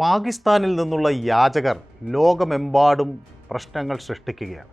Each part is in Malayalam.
പാകിസ്ഥാനിൽ നിന്നുള്ള യാചകർ ലോകമെമ്പാടും പ്രശ്നങ്ങൾ സൃഷ്ടിക്കുകയാണ്.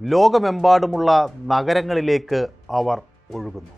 ലോകമെമ്പാടുമുള്ള നഗരങ്ങളിലേക്ക് അവർ ഒഴുകുന്നു.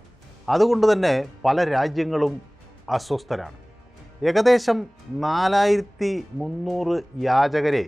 അതുകൊണ്ട് തന്നെ പല രാജ്യങ്ങളും അസ്വസ്ഥരാണ്. ഏകദേശം നാലായിരത്തി മുന്നൂറ് യാചകരെ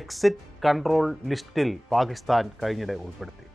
എക്സിറ്റ് കൺട്രോൾ ലിസ്റ്റിൽ പാകിസ്ഥാൻ കഴിഞ്ഞിടെ ഉൾപ്പെടുത്തി.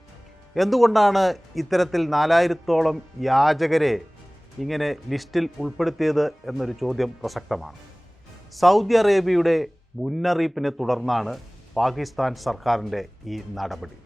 എന്തുകൊണ്ടാണ് ഇത്തരത്തിൽ നാലായിരത്തോളം യാചകരെ ഇങ്ങനെ ലിസ്റ്റിൽ ഉൾപ്പെടുത്തിയത് എന്നൊരു ചോദ്യം പ്രസക്തമാണ്. സൗദി അറേബ്യയുടെ മുന്നറിയിപ്പിനെ തുടർന്നാണ് പാകിസ്ഥാൻ സർക്കാരിന്റെ ഈ നടപടി.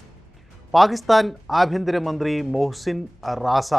പാകിസ്ഥാൻ ആഭ്യന്തരമന്ത്രി മൊഹ്സിൻ റാസ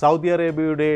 സൗദി അറേബ്യയുടെ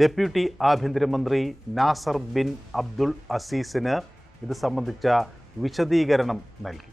ഡെപ്യൂട്ടി ആഭ്യന്തരമന്ത്രി നാസർ ബിൻ അബ്ദുൾ അസീസിന് ഇത് സംബന്ധിച്ച വിശദീകരണം നൽകി.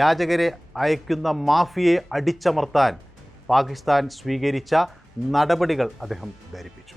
യാചകരെ അയക്കുന്ന മാഫിയെ അടിച്ചമർത്താൻ പാകിസ്ഥാൻ സ്വീകരിച്ച നടപടികൾ അദ്ദേഹം ധരിപ്പിച്ചു.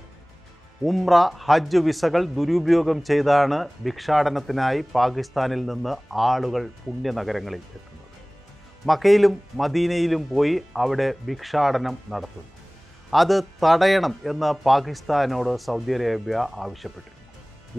ഉംറ ഹജ്ജ് വിസകൾ ദുരുപയോഗം ചെയ്താണ് ഭിക്ഷാടനത്തിനായി പാകിസ്ഥാനിൽ നിന്ന് ആളുകൾ പുണ്യ നഗരങ്ങളിൽ എത്തുന്നത്. മക്കയിലും മദീനയിലും പോയി അവിടെ ഭിക്ഷാടനം നടത്തുന്നു. അത് തടയണം എന്ന് പാകിസ്ഥാനോട് സൗദി അറേബ്യ ആവശ്യപ്പെട്ടിരുന്നു.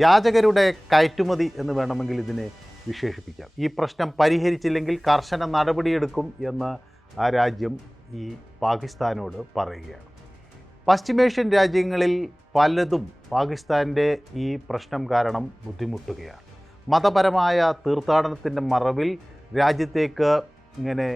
യാചകരുടെ കയറ്റുമതി എന്ന് വേണമെങ്കിൽ ഇതിനെ വിശേഷിപ്പിക്കാം. ഈ പ്രശ്നം പരിഹരിച്ചില്ലെങ്കിൽ കർശന നടപടിയെടുക്കും എന്ന് ആ രാജ്യം ഈ പാകിസ്ഥാനോട് പറയുകയാണ്. പശ്ചിമേഷ്യൻ രാജ്യങ്ങളിൽ പലതും പാകിസ്ഥാന്റെ ഈ പ്രശ്നം കാരണം ബുദ്ധിമുട്ടുകയാണ്. മതപരമായ തീർത്ഥാടനത്തിന്റെ മറവിൽ രാജ്യത്തേക്ക് ഇങ്ങനെ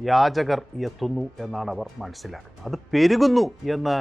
യാചകർ എത്തുന്നു എന്നാണ് അവർ മനസ്സിലാക്കുന്നത്. അത് പെരുകുന്നു എന്ന്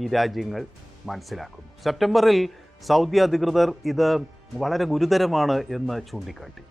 ഈ രാജ്യങ്ങൾ മനസ്സിലാക്കുന്നു. സെപ്റ്റംബറിൽ സൗദി അധികൃതർ ഇത് വളരെ ഗുരുതരമാണ് എന്ന് ചൂണ്ടിക്കാട്ടി.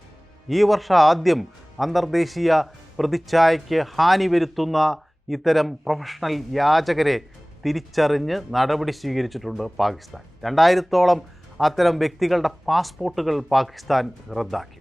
ഈ വർഷം ആദ്യം അന്തർദേശീയ പ്രതിച്ഛായയ്ക്ക് ഹാനി വരുത്തുന്ന ഇത്തരം പ്രൊഫഷണൽ യാചകരെ തിരിച്ചറിഞ്ഞ് നടപടി സ്വീകരിച്ചിട്ടുണ്ട് പാകിസ്ഥാൻ. രണ്ടായിരത്തോളം അത്തരം വ്യക്തികളുടെ പാസ്പോർട്ടുകൾ പാകിസ്ഥാൻ റദ്ദാക്കി.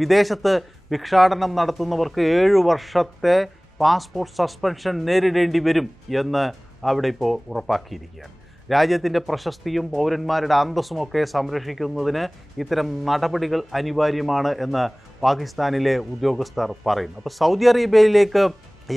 വിദേശത്ത് ഭിക്ഷാടനം നടത്തുന്നവർക്ക് ഏഴു വർഷത്തെ പാസ്പോർട്ട് സസ്പെൻഷൻ നേരിടേണ്ടി വരും എന്ന് അവിടെ ഇപ്പോൾ ഉറപ്പാക്കിയിരിക്കുകയാണ്. രാജ്യത്തിന്റെ പ്രശസ്തിയും പൗരന്മാരുടെ അന്തസ്സുമൊക്കെ സംരക്ഷിക്കുന്നതിന് ഇത്തരം നടപടികൾ അനിവാര്യമാണ് എന്ന് പാകിസ്ഥാനിലെ ഉദ്യോഗസ്ഥർ പറയുന്നു. അപ്പോൾ സൗദി അറേബ്യയിലേക്ക്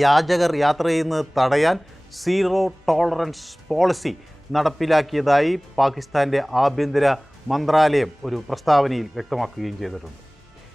യാചകർ യാത്ര ചെയ്യുന്നത് തടയാൻ സീറോ ടോളറൻസ് പോളിസി നടപ്പിലാക്കിയതായി പാകിസ്ഥാന്റെ ആഭ്യന്തര മന്ത്രാലയം ഒരു പ്രസ്താവനയിൽ വ്യക്തമാക്കുകയും ചെയ്തിട്ടുണ്ട്.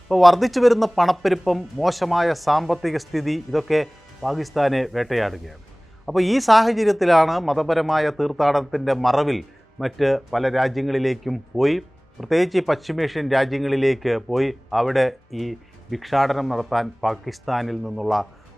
അപ്പോൾ വർദ്ധിച്ചു വരുന്ന പണപ്പെരുപ്പം മോശമായ സാമ്പത്തിക സ്ഥിതി ഇതൊക്കെ പാകിസ്ഥാനെ വേട്ടയാടുകയാണ്. അപ്പോൾ ഈ സാഹചര്യത്തിലാണ് മതപരമായ തീർത്ഥാടനത്തിന്റെ മറവിൽ മറ്റ് പല രാജ്യങ്ങളിലേക്കും പോയി പ്രത്യേകിച്ച് പശ്ചിമേഷ്യൻ രാജ്യങ്ങളിലേക്ക് പോയി അവിടെ ഈ ഭിക്ഷാടനം നടത്താൻ പാകിസ്ഥാനിൽ നിന്നുള്ള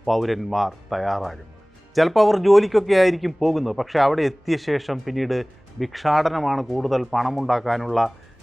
പൗരന്മാർ തയ്യാറാകുന്നത്. ചിലപ്പോൾ അവർ ജോലിക്കൊക്കെ ആയിരിക്കും പോകുന്നത്. പക്ഷേ അവിടെ എത്തിയ ശേഷം പിന്നീട് ഭിക്ഷാടനമാണ് കൂടുതൽ പണമുണ്ടാക്കാനുള്ള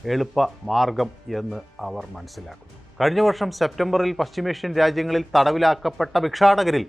എളുപ്പ മാർഗം എന്ന് അവർ മനസ്സിലാക്കുന്നു. കഴിഞ്ഞ വർഷം സെപ്റ്റംബറിൽ പശ്ചിമേഷ്യൻ രാജ്യങ്ങളിൽ തടവിലാക്കപ്പെട്ട ഭിക്ഷാടകരിൽ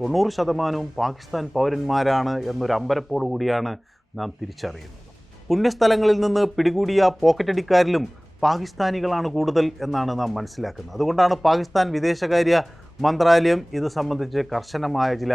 തൊണ്ണൂറ് ശതമാനവും പാകിസ്ഥാൻ പൗരന്മാരാണ് എന്നൊരു അമ്പരപ്പോടു കൂടിയാണ് നാം തിരിച്ചറിയുന്നത്. പുണ്യസ്ഥലങ്ങളിൽ നിന്ന് പിടികൂടിയ പോക്കറ്റടിക്കാരിലും പാകിസ്ഥാനികളാണ് കൂടുതൽ എന്നാണ് നാം മനസ്സിലാക്കുന്നത്. അതുകൊണ്ടാണ് പാകിസ്ഥാൻ വിദേശകാര്യ മന്ത്രാലയം ഇത് സംബന്ധിച്ച് കർശനമായ ചില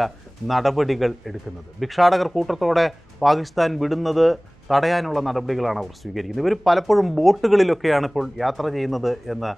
നടപടികൾ എടുക്കുന്നത്. ഭിക്ഷാടകർ കൂട്ടത്തോടെ പാകിസ്ഥാൻ വിടുന്നത് തടയാനുള്ള നടപടികളാണ് അവർ സ്വീകരിക്കുന്നത്. ഇവർ പലപ്പോഴും ബോട്ടുകളിലൊക്കെയാണ് ഇപ്പോൾ യാത്ര ചെയ്യുന്നത് എന്ന്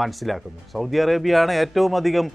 മനസ്സിലാക്കുന്നു. സൗദി അറേബ്യയാണ് ഏറ്റവും അധികം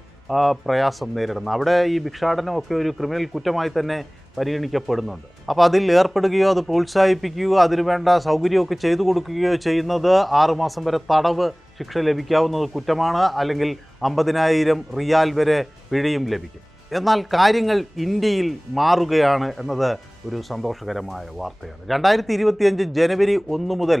പ്രയാസം നേരിടുന്നത്. അവിടെ ഈ ഭിക്ഷാടനമൊക്കെ ഒരു ക്രിമിനൽ കുറ്റമായി തന്നെ പരിഗണിക്കപ്പെടുന്നുണ്ട്. അപ്പോൾ അതിൽ ഏർപ്പെടുകയോ അത് പ്രോത്സാഹിപ്പിക്കുകയോ അതിന് വേണ്ട സൗകര്യമൊക്കെ ചെയ്തു കൊടുക്കുകയോ ചെയ്യുന്നത് ആറുമാസം വരെ തടവ് ശിക്ഷ ലഭിക്കാവുന്നത് കുറ്റമാണ്. അല്ലെങ്കിൽ അമ്പതിനായിരം റിയാൽ വരെ പിഴയും ലഭിക്കും. എന്നാൽ കാര്യങ്ങൾ ഇന്ത്യയിൽ മാറുകയാണ് എന്നത് ഒരു സന്തോഷകരമായ വാർത്തയാണ്. രണ്ടായിരത്തി ഇരുപത്തിയഞ്ച് ജനുവരി ഒന്ന് മുതൽ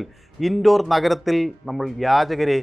ഇൻഡോർ നഗരത്തിൽ നമ്മൾ യാചകരെ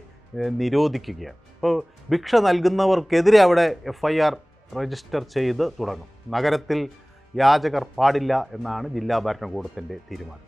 നിരോധിക്കുകയാണ്. അപ്പോൾ ഭിക്ഷ നൽകുന്നവർക്കെതിരെ അവിടെ എഫ് ഐ ആർ രജിസ്റ്റർ ചെയ്ത് തുടങ്ങും. നഗരത്തിൽ യാചകർ പാടില്ല എന്നാണ് ജില്ലാ ഭരണകൂടത്തിന്റെ തീരുമാനം.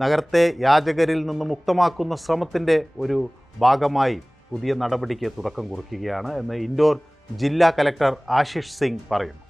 നഗരത്തെ യാചകരിൽ നിന്ന് മുക്തമാക്കുന്ന ശ്രമത്തിന്റെ ഒരു ഭാഗമായി പുതിയ നടപടിക്ക് തുടക്കം കുറിക്കുകയാണ് എന്ന് ഇൻഡോർ ജില്ലാ കലക്ടർ ആശിഷ് സിംഗ് പറയുന്നു.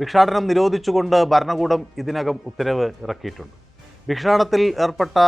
ഭിക്ഷാടനം നിരോധിച്ചുകൊണ്ട് ഭരണകൂടം ഇതിനകം ഉത്തരവ് ഇറക്കിയിട്ടുണ്ട്. ഭിക്ഷാടനത്തിൽ ഏർപ്പെട്ട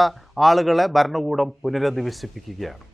ആളുകളെ ഭരണകൂടം പുനരധിവസിപ്പിക്കുകയാണ്.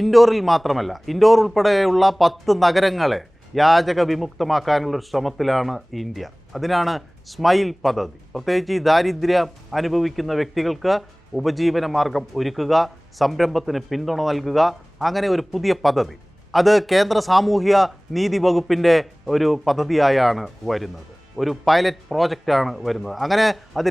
ഇൻഡോറിൽ മാത്രമല്ല ഇൻഡോർ ഉൾപ്പെടെയുള്ള പത്ത് നഗരങ്ങളെ യാചക വിമുക്തമാക്കാനുള്ളൊരു ശ്രമത്തിലാണ് ഇന്ത്യ. അതിനാണ് സ്മൈൽ പദ്ധതി. പ്രത്യേകിച്ച് ഈ ദാരിദ്ര്യം അനുഭവിക്കുന്ന വ്യക്തികൾക്ക് ഉപജീവന മാർഗം ഒരുക്കുക സംരംഭത്തിന് പിന്തുണ നൽകുക അങ്ങനെ ഒരു പുതിയ പദ്ധതി. അത് കേന്ദ്ര സാമൂഹ്യ നീതി വകുപ്പിന്റെ ഒരു പദ്ധതിയായാണ് വരുന്നത്. ഒരു പൈലറ്റ് പ്രോജക്റ്റാണ് വരുന്നത്. അങ്ങനെ അത്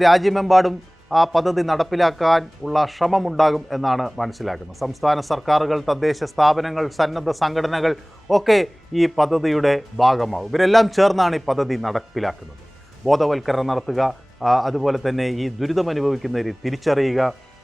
രാജ്യമെമ്പാടും ആ പദ്ധതി നടപ്പിലാക്കാൻ ഉള്ള ശ്രമമുണ്ടാകും എന്നാണ് മനസ്സിലാക്കുന്നത്. സംസ്ഥാന സർക്കാരുകൾ തദ്ദേശ സ്ഥാപനങ്ങൾ സന്നദ്ധ സംഘടനകൾ ഒക്കെ ഈ പദ്ധതിയുടെ ഭാഗമാകും ഇവരെല്ലാം ചേർന്നാണ് ഈ പദ്ധതി നടപ്പിലാക്കുന്നത്. ബോധവൽക്കരണം നടത്തുക അതുപോലെ തന്നെ ഈ ദുരിതം അനുഭവിക്കുന്നവരെ തിരിച്ചറിയുക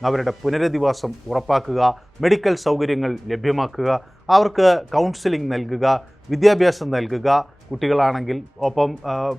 അവരുടെ പുനരധിവാസം ഉറപ്പാക്കുക മെഡിക്കൽ സൗകര്യങ്ങൾ ലഭ്യമാക്കുക അവർക്ക് കൗൺസിലിംഗ് നൽകുക വിദ്യാഭ്യാസം നൽകുക. കുട്ടികളാണെങ്കിൽ ഒപ്പം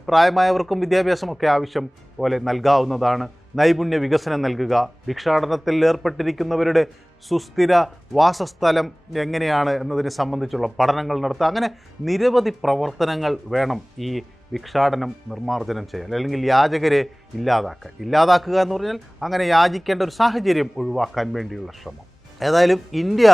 പ്രായമായവർക്കും വിദ്യാഭ്യാസമൊക്കെ ആവശ്യം പോലെ നൽകാവുന്നതാണ്. നൈപുണ്യ വികസനം നൽകുക. ഭിക്ഷാടനത്തിൽ ഏർപ്പെട്ടിരിക്കുന്നവരുടെ സുസ്ഥിര വാസസ്ഥലം എങ്ങനെയാണ് എന്നതിനെ സംബന്ധിച്ചുള്ള പഠനങ്ങൾ നടത്തുക. അങ്ങനെ നിരവധി പ്രവർത്തനങ്ങൾ വേണം ഈ ഭിക്ഷാടനം നിർമ്മാർജനം ചെയ്യാൻ. അല്ലെങ്കിൽ യാചകരെ ഇല്ലാതാക്കാൻ. ഇല്ലാതാക്കുക എന്ന് പറഞ്ഞാൽ അങ്ങനെ യാചിക്കേണ്ട ഒരു സാഹചര്യം ഒഴിവാക്കാൻ വേണ്ടിയുള്ള ശ്രമം. ഏതായാലും ഇന്ത്യ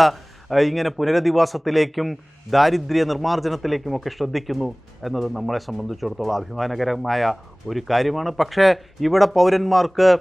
ഇങ്ങനെ പുനരധിവാസത്തിലേക്കും ദാരിദ്ര്യ നിർമ്മാർജനത്തിലേക്കുമൊക്കെ ശ്രദ്ധിക്കുന്നു എന്നത് നമ്മളെ സംബന്ധിച്ചിടത്തോളം അഭിമാനകരമായ ഒരു കാര്യമാണ്. പക്ഷേ ഇവിടെ പൗരന്മാർക്ക്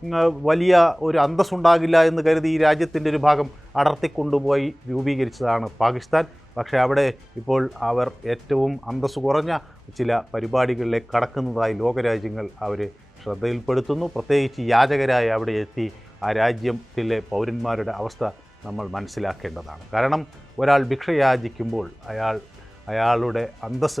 വലിയ ഒരു അന്തസ്സുണ്ടാകില്ല എന്ന് കരുതി ഈ രാജ്യത്തിന്റെ ഒരു ഭാഗം അടർത്തിക്കൊണ്ടുപോയി രൂപീകരിച്ചതാണ് പാകിസ്ഥാൻ. പക്ഷേ അവിടെ ഇപ്പോൾ അവർ ഏറ്റവും അന്തസ്സ് കുറഞ്ഞ ചില പരിപാടികളിലേക്ക് കടക്കുന്നതായി ലോകരാജ്യങ്ങൾ അവർ ശ്രദ്ധയിൽപ്പെടുത്തുന്നു. പ്രത്യേകിച്ച് യാചകരായി അവിടെ എത്തി ആ രാജ്യത്തിലെ പൗരന്മാരുടെ അവസ്ഥ നമ്മൾ മനസ്സിലാക്കേണ്ടതാണ്. കാരണം ഒരാൾ ഭിക്ഷ യാചിക്കുമ്പോൾ അയാൾ അയാളുടെ അന്തസ്സ്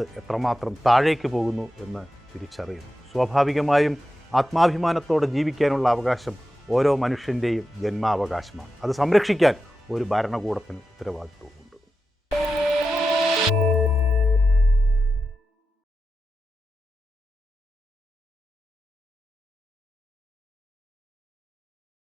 എത്രമാത്രം താഴേക്ക് പോകുന്നു എന്ന് തിരിച്ചറിയുന്നു. സ്വാഭാവികമായും ആത്മാഭിമാനത്തോടെ ജീവിക്കാനുള്ള അവകാശം ഓരോ മനുഷ്യന്റെയും ജന്മാവകാശമാണ്. അത് സംരക്ഷിക്കാൻ ഒരു ഭരണകൂടത്തിന് ഉത്തരവാദിത്വം